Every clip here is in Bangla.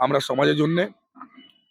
আমরা সমাজের জন্য,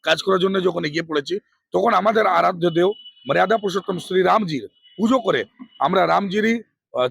কাজ করার জন্য যখন এগিয়ে পড়েছি, তখন আমাদের আরাধ্য দেব মর্যাদা পুরুষোত্তম শ্রী রামজির পুজো করে আমরা রামজিরই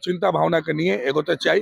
চিন্তা ভাবনাকে নিয়ে এগোতে চাই।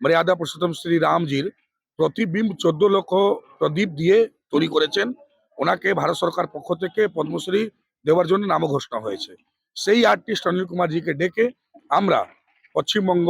মর্যাদা পুরুষোত্তম শ্রী রামজির প্রতিবিম্ব চোদ্দ লক্ষ প্রদীপ দিয়ে তৈরি করেছেন। ওনাকে ভারত সরকার পক্ষ থেকে পদ্মশ্রী দেওয়ার জন্য নাম ঘোষণা হয়েছে। সেই আর্টিস্ট অনিল কুমারজিকে ডেকে আমরা পশ্চিমবঙ্গ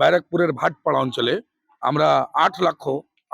ব্যারাকপুরের ভাটপাড়া অঞ্চলে আমরা আট লক্ষ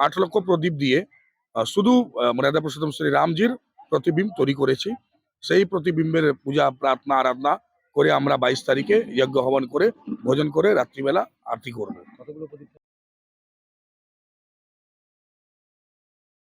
আট লক্ষ প্রদীপ দিয়ে শুধু মর্যাদা পুরুষোত্তম শ্রী রামজির প্রতিবিম্ব তৈরি করেছি। সেই প্রতিবিম্বের পূজা, প্রার্থনা, আরাধনা করে আমরা বাইশ তারিখে যজ্ঞ হবন করে, ভোজন করে রাত্রিবেলা আরতি করব। কতগুলো প্রদীপ